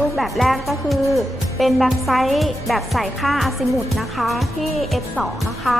รูปแบบแรกก็คือ เป็นแบ็กไซต์แบบใส่ค่าอาซิมุตนะคะที่ F2 นะคะ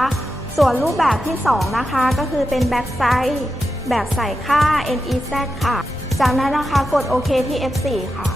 ส่วนรูปแบบที่ 2 นะคะ ก็คือเป็นแบ็กไซต์แบบใส่ค่า NEZ ค่ะ จากนั้นนะคะกดโอเคที่ F4 ค่ะ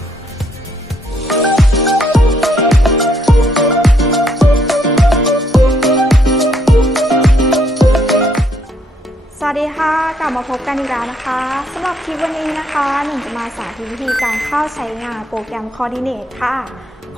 วัสดีค่ะ กลับมาพบกันอีกแล้วนะคะสำหรับคลิปวันนี้นะคะหนึ่งจะมาสาธิตวิธีการเข้าใช้งานโปรแกรม Coordinate ค่ะ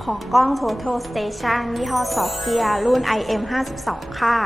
ของกล้อง Total Station ยี่ห้อ Sophia รุ่น IM52 ค่ะ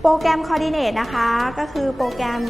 โปรแกรม Coordinate นะคะ ก็คือโปรแกรม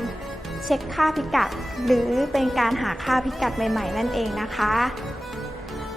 เช็คค่าพิกัด หรือเป็นการหาค่าพิกัดใหม่ ๆ นั่นเองนะคะ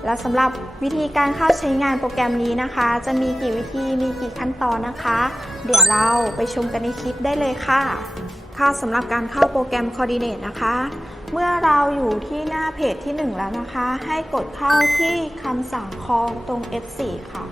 และสำหรับวิธีการเข้าใช้งานโปรแกรมนี้นะคะ จะมีกี่วิธีมีกี่ขั้นตอนนะคะ เดี๋ยวเราไปชมกันในคลิปได้เลยค่ะ ค่ะสำหรับการเข้าโปรแกรม Coordinate นะคะ เมื่อเราอยู่ที่หน้าเพจที่ 1 แล้วนะคะ ให้กดเข้าที่คำสั่ง call ตรง F4 ค่ะ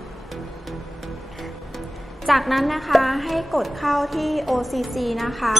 จากนั้นนะคะให้กดเข้าที่ OCC นะคะ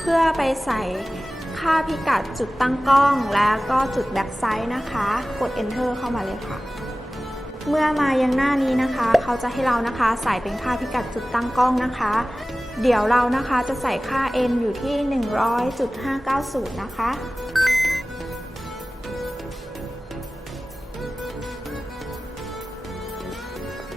เพื่อไปใส่ ค่าพิกัดจุดตั้งกล้อง และก็จุดแบ็กไซด์นะคะ กด Enter เข้ามาเลยค่ะ เมื่อมายังหน้านี้นะคะ เขาจะให้เรานะคะใส่เป็นค่าพิกัดจุดตั้งกล้องนะคะ เดี๋ยวเรานะคะจะใส่ค่า n อยู่ที่ 100.590 นะคะ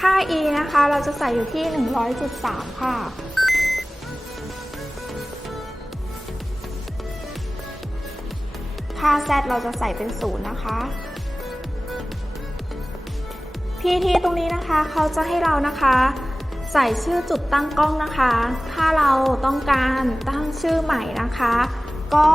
ค่า e นะคะ เราจะใส่อยู่ที่ 100.3 ค่ะ ค่า z เราจะใส่เป็น0นะคะ pt ตรงนี้นะคะเขาจะให้เรานะคะ ใส่ชื่อจุดตั้งกล้องนะคะ ถ้าเราต้องการตั้งชื่อใหม่นะคะ ก็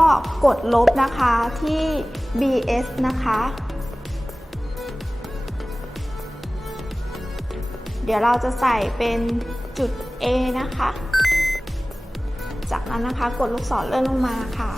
กดลบนะคะที่ bs นะคะเดี๋ยวเราจะใส่เป็นจุด A นะคะ จากนั้นนะคะกดลูกศรเลื่อนลงมาค่ะ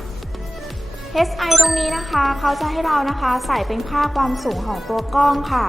HI ตรงนี้นะคะเขาจะให้เรานะคะใส่เป็นค่าความสูงของตัวกล้องค่ะ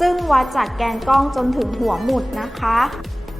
ซึ่งวัดจากแกนกล้องจนถึงหัวหมุดนะคะ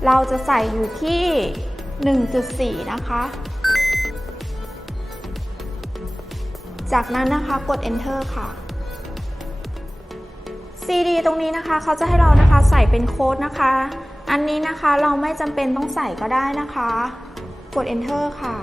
เราจะใส่อยู่ที่ 1.4 นะคะ จากนั้นนะคะกด enter ค่ะ CD ตรงนี้นะคะเขาจะให้เรานะคะใส่เป็นโค้ดนะคะ อันนี้นะคะเราไม่จำเป็นต้องใส่ก็ได้นะคะ กด enter ค่ะ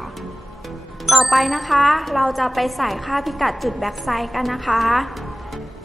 ต่อไปนะคะ เราจะไปใส่ค่าพิกัดจุดแบ็กไซด์กันนะคะ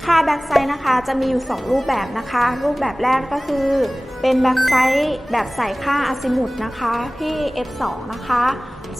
ค่าแบ็กไซด์นะคะจะมีอยู่ 2 รูปแบบนะคะ รูปแบบแรกก็คือเป็นแบ็กไซด์แบบใส่ค่าอาซิมุตนะคะที่ F2 นะคะ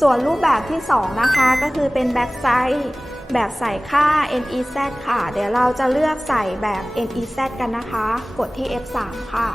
ส่วนรูปแบบที่ 2 นะคะ ก็คือเป็นแบ็กไซด์แบบใส่ค่า NEZ ค่ะ เดี๋ยวเราจะเลือกใส่แบบ NEZ กันนะคะ กดที่ F3 ค่ะ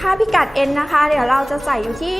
ค่าพิกัด n นะคะ เดี๋ยวเราจะใส่อยู่ที่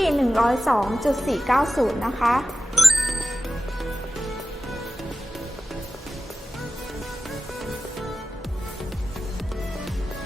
102.490 นะคะ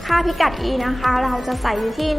ค่าพิกัด e นะคะ เราจะใส่อยู่ที่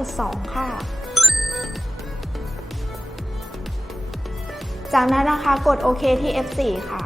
100.2 ค่ะ จากนั้นนะคะกดโอเคที่ F4 ค่ะ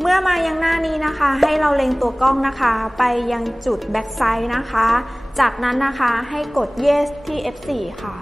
เมื่อมายังหน้านี้นะคะ ให้เราเล็งตัวกล้องนะคะ ไปยังจุด back side นะคะ จากนั้นนะคะให้กด yes ที่ F4 ค่ะ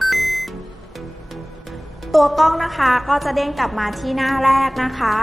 ตัวกล้องนะคะก็จะเด้งกลับมาที่หน้าแรกนะคะ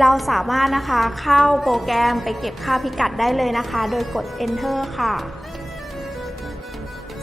เราสามารถนะคะเข้าโปรแกรมไปเก็บค่าพิกัดได้เลยนะคะ โดยกด enter ค่ะ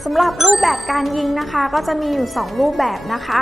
สำหรับรูปแบบการยิงนะคะ ก็จะมีอยู่ 2 รูปแบบนะคะ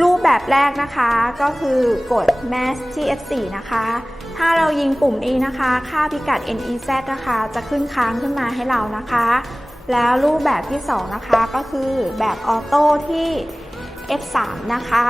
รูปแบบแรกนะคะก็คือกด mask ที่ F4 นะคะ ถ้าเรายิงปุ่มนี้นะคะ ค่าพิกัด NEZ นะคะ จะขึ้นค้างขึ้นมาให้เรานะคะ แล้วรูปแบบที่ 2 นะคะก็คือแบบออโต้ที่ F3 นะคะ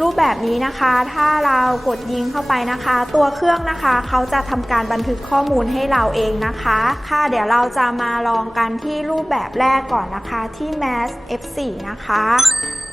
รูปแบบนี้นะคะ ถ้าเรากดยิงเข้าไปนะคะ ตัวเครื่องนะคะเขาจะทำการบันทึกข้อมูลให้เราเองนะคะ ค่ะเดี๋ยวเราจะมาลองกันที่รูปแบบแรกก่อนนะคะที่ mask F4 นะคะ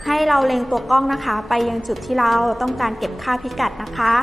ให้เราเล็งตัวกล้องนะคะ ไปยังจุดที่เราต้องการเก็บค่าพิกัดนะคะ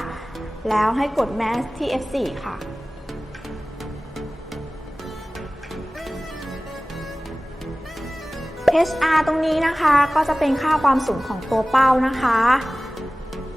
แล้วให้กด mask ที่ F4 ค่ะ HR ตรงนี้นะคะก็จะเป็นค่าความสูงของตัวเป้านะคะ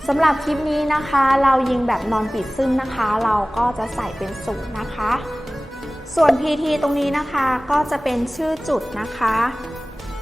สำหรับคลิปนี้นะคะ เรายิงแบบนอนปิดซึ่งนะคะ เราก็จะใส่เป็นศูนย์นะคะ ส่วน PT ตรงนี้นะคะก็จะเป็นชื่อจุดนะคะ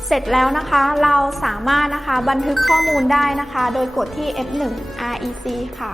เสร็จแล้วนะคะเราสามารถนะคะบันทึกข้อมูลได้นะคะ โดยกดที่ F1 REC ค่ะ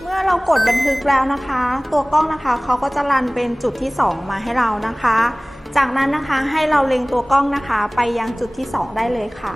เมื่อเรากดบันทึกแล้วนะคะ ตัวกล้องนะคะเขาก็จะรันเป็นจุดที่ 2 มาให้เรานะคะ จากนั้นนะคะให้เราเล็งตัวกล้องนะคะ ไปยังจุดที่ 2 ได้เลยค่ะ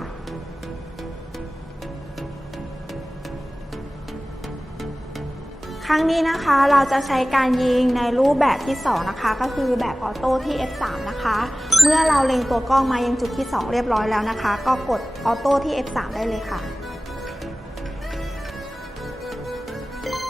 ครั้งนี้นะคะเราจะใช้การยิงในรูปแบบที่ 2 นะคะ ก็คือแบบออโต้ที่ F3 นะคะ เมื่อเราเล็งตัวกล้องมายังจุดที่ 2 เรียบร้อยแล้วนะคะ ก็กดออโต้ที่ F3 ได้เลยค่ะ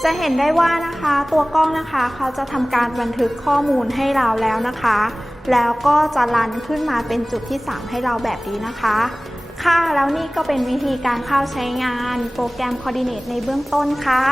จะเห็นได้ว่านะคะตัวกล้องนะคะ เขาจะทำการบันทึกข้อมูลให้เราแล้วนะคะ แล้วก็จะรันขึ้นมาเป็นจุดที่ 3 ให้เราแบบนี้นะคะค่ะแล้วนี่ก็เป็นวิธีการเข้าใช้งานโปรแกรม Coordinate ในเบื้องต้นค่ะ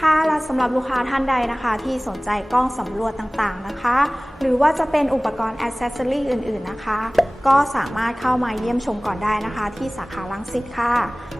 ค่ะและสำหรับลูกค้าท่านใดนะคะ ที่สนใจกล้องสำรวจต่างๆนะคะ หรือว่าจะเป็นอุปกรณ์อ c เซสซอรีอื่นๆนะคะ ก็สามารถเข้ามาเยี่ยมชมก่อนได้นะคะ ที่สาขาลังสิตค่ะ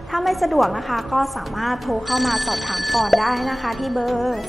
ถ้าไม่สะดวกนะคะก็สามารถโทรเข้ามาสอบถามก่อนได้นะคะ ที่เบอร์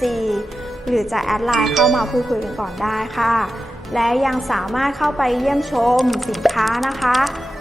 02-181-6844 หรือจะแอดไลน์เข้ามาพูดคุยกันก่อนได้ค่ะและยังสามารถเข้าไปเยี่ยมชมสินค้านะคะ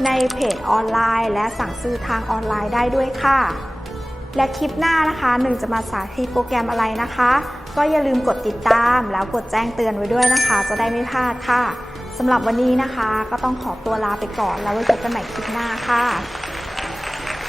ในเพจออนไลน์ และสั่งซื้อทางออนไลน์ได้ด้วยค่ะ และคลิปหน้านะคะหนึ่งจะมาสาธิตโปรแกรมอะไรนะคะ ก็อย่าลืมกดติดตามแล้วกดแจ้งเตือนไว้ด้วยนะคะ จะได้ไม่พลาดค่ะสำหรับวันนี้นะคะ ก็ต้องขอตัวลาไปก่อนแล้วไว้พบกันใหม่คลิปหน้าค่ะ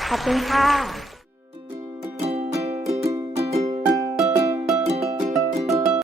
ขอบคุณค่ะ